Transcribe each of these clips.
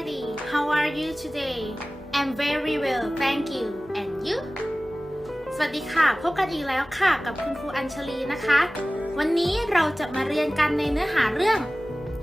everybody how are you today I'm very well thank you and you สวัสดีค่ะ พบกันอีกแล้วค่ะ กับคุณครูอัญชลีนะคะ วันนี้เราจะมาเรียนกันในเนื้อหาเรื่อง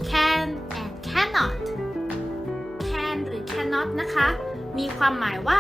can and cannot can หรือ cannot นะคะ มีความหมายว่า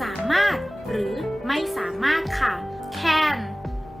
สามารถหรือไม่สามารถค่ะ can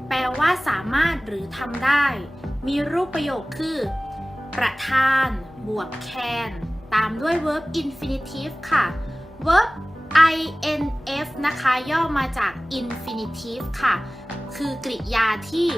แปลว่าสามารถหรือทำได้ มีรูปประโยคคือ ประธาน บวก can ตามด้วย verb infinitive ค่ะ verb inf นะคะย่อมาจาก infinitive ค่ะ คือกริยาที่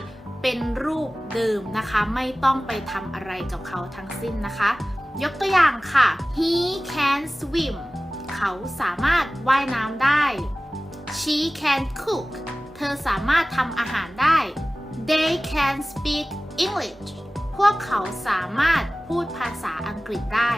เป็นรูปเดิมนะคะ ไม่ต้องไปทำอะไรกับเขาทั้งสิ้นนะคะ ยกตัวอย่างค่ะ he can swim เขาสามารถว่ายน้ำได้ she can cook เธอสามารถทำอาหารได้ they can speak English พวกเขาสามารถพูดภาษาอังกฤษได้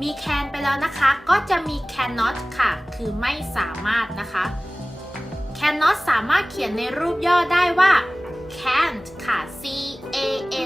มี can ไปแล้วนะคะ ก็จะมี cannot ค่ะ คือไม่สามารถนะคะ cannot สามารถเขียนในรูปย่อได้ว่า can't ค่ะ c a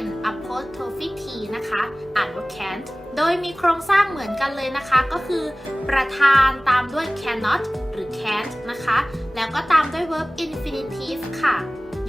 n apostrophe t นะคะ อ่านว่า can't โดยมีโครงสร้างเหมือนกันเลยนะคะ ก็คือประธานตามด้วย cannot หรือ can't นะคะ แล้วก็ตามด้วย verb infinitive ค่ะ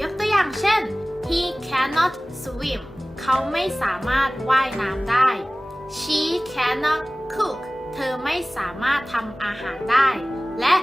ยกตัวอย่างเช่น he cannot swim เขาไม่สามารถว่ายน้ำได้ she cannot cook เธอไม่สามารถทำอาหารได้ และ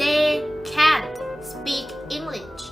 they can't speak English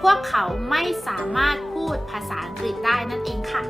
พวกเขาไม่สามารถพูดภาษาอังกฤษได้นั่นเองค่ะ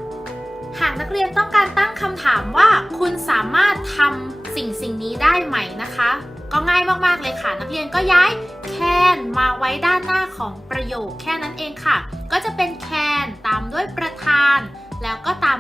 หากนักเรียนต้องการตั้งคำถามว่าคุณสามารถทำสิ่งสิ่งนี้ได้ไหมนะคะ ก็ง่ายมากๆเลยค่ะ นักเรียนก็ย้าย can มาไว้ด้านหน้าของประโยคแค่นั้นเองค่ะ ก็จะเป็น can ต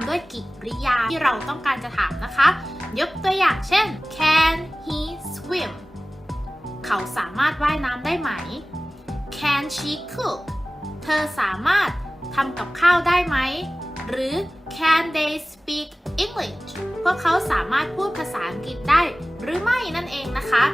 ด้วยกริยาที่เราต้องการจะถามนะคะ ยกตัวอย่างเช่น can he swim เขาสามารถว่ายน้ำได้ไหม can she cook เธอสามารถทำกับข้าวได้ไหม หรือ can they speak English พวกเขาสามารถพูดภาษาอังกฤษได้หรือไม่นั่นเองนะคะ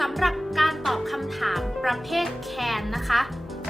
สำหรับการตอบคำถามประเภท can นะคะ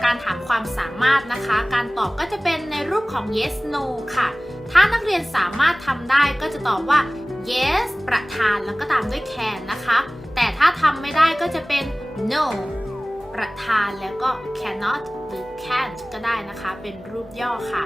การถามความสามารถนะคะ การตอบก็จะเป็นในรูปของ yes no ค่ะ ถ้านักเรียนสามารถทำได้ก็จะตอบว่า yes ประธานแล้วก็ตามด้วย can นะคะ แต่ถ้าทำไม่ได้ก็จะเป็น no ประธานแล้วก็ cannot หรือ can't ก็ได้นะคะ เป็นรูปย่อค่ะ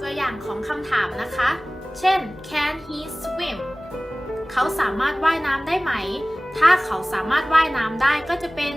ตัวอย่างของคำถามนะคะ เช่น can he swim เขาสามารถว่ายน้ำได้ไหม ถ้าเขาสามารถว่ายน้ำได้ก็จะเป็น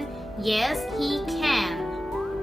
yes he can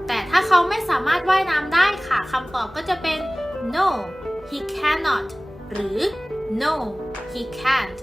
แต่ถ้าเขาไม่สามารถว่ายน้ำได้ค่ะคำตอบก็จะเป็น no he cannot หรือ no he can't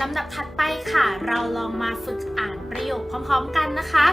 ลำดับถัดไปค่ะ เราลองมาฝึกอ่านประโยคพร้อมๆกันนะคะ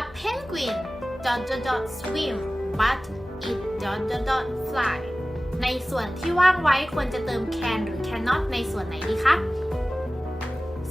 A penguin dot dot dot swim but it dot dot dot fly ในส่วนที่ว่างไว้ควรจะเติม can หรือ cannot ในส่วนไหนดีคะ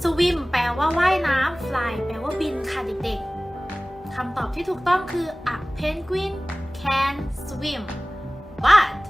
swim แปลว่าว่ายน้ำ fly แปลว่าบินค่ะเด็กๆคำตอบที่ถูกต้องคือ a penguin can swim but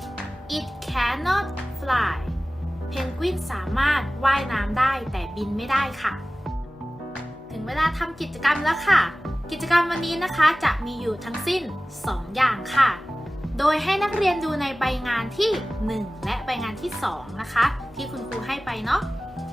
it cannot fly เพนกวินสามารถว่ายน้ำได้แต่บินไม่ได้ค่ะ ถึงเวลาทำกิจกรรมแล้วค่ะ กิจกรรมวันนี้นะคะจะมีอยู่ทั้งสิ้น 2 อย่างค่ะ โดยให้นักเรียนดูในใบงานที่ 1 และใบงานที่ 2 นะคะ ที่คุณครูให้ไปเนาะ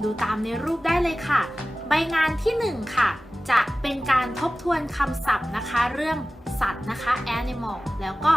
ดูตามในรูปได้เลยค่ะ ใบงานที่ 1 ค่ะ จะเป็นการทบทวนคำศัพท์นะคะ เรื่องสัตว์นะคะ animal แล้วก็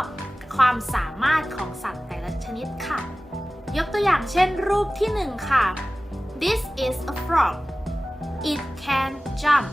ความสามารถของสัตว์แต่ละชนิดค่ะ ยกตัวอย่างเช่นรูปที่ 1 ค่ะ This is a frog it can jump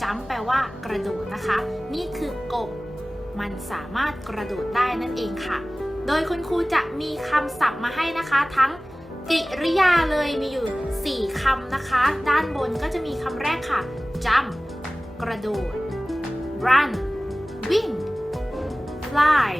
jump แปลว่ากระโดดนะคะ นี่คือกบ มันสามารถกระโดดได้นั่นเองค่ะ โดยคุณครูจะมีคำศัพท์มาให้นะคะ ทั้งกริยาเลยมีอยู่ 4คำนะคะ ด้านบนก็จะมีคำแรกค่ะ jump กระโดด run วิ่ง fly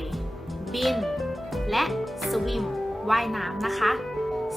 บิน และ swim ว่ายน้ำนะคะ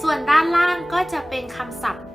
ส่วนด้านล่างก็จะเป็นคำศัพท์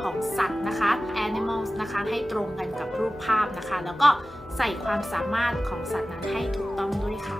ของสัตว์นะคะ animals นะคะ ให้ตรงกันกับรูปภาพนะคะ แล้วก็ใส่ความสามารถของสัตว์นั้นให้ถูกต้องด้วยค่ะ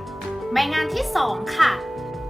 ใบงานที่ 2 ค่ะ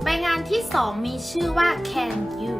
ใบงานที่ 2 มีชื่อว่า can you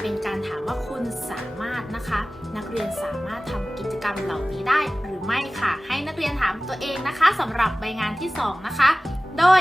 เป็นการถามว่าคุณสามารถนะคะ นักเรียนสามารถทำกิจกรรมเหล่านี้ได้หรือไม่ค่ะ ให้นักเรียนถามตัวเองนะคะสำหรับใบงานที่ 2 นะคะ โดย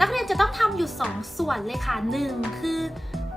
นักเรียนจะต้องทำอยู่ 2 ส่วนเลยค่ะ 1 คือ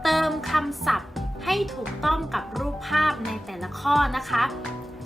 เติมคำศัพท์ให้ถูกต้องกับรูปภาพในแต่ละข้อนะคะ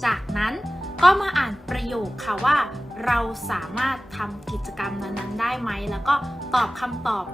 จากนั้นก็มาอ่านประโยคค่ะว่า เราสามารถทำกิจกรรมนั้นๆได้ไหม แล้วก็ตอบคำตอบ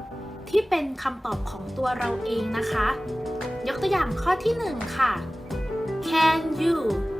ที่เป็นคำตอบของตัวเราเองนะคะ ยกตัวอย่างข้อที่หนึ่งค่ะ Can you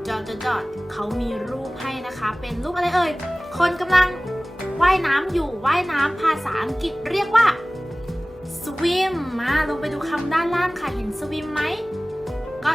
dot dot dot เขามีรูปให้นะคะ เป็นรูปอะไรเอ่ย คนกำลัง ว่ายน้ำอยู่ว่ายน้ำภาษาอังกฤษเรียกว่า swim มาลงไปดูคำด้านล่างค่ะเห็น swim ไหม ก็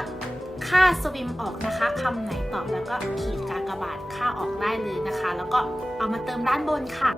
ค่า swim ออกนะคะคำไหนตอบแล้วก็ขีดกากบาทค่าออกได้เลยนะคะ แล้วก็เอามาเติมด้านบนค่ะ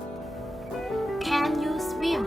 Can you swim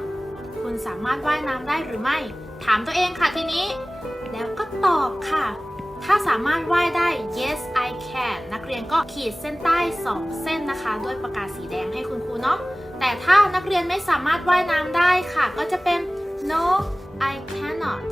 คุณสามารถว่ายน้ำได้หรือไม่ ถามตัวเองค่ะทีนี้ แล้วก็ตอบค่ะ ถ้าสามารถว่ายได้ yes I can นักเรียนก็ขีดเส้นใต้ 2 เส้นนะคะ ด้วยปากกาสีแดงให้คุณครูเนาะ แต่ถ้านักเรียนไม่สามารถว่ายน้ำได้ค่ะ ก็จะเป็น no I cannot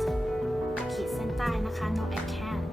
ขีดเส้นใต้นะคะ no I can't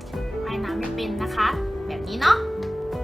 ว่ายน้ำไม่เป็นนะคะ แบบนี้เนาะ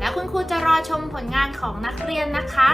แล้วคุณครูจะรอชมผลงานของนักเรียนนะคะ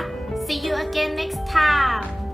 see you again next time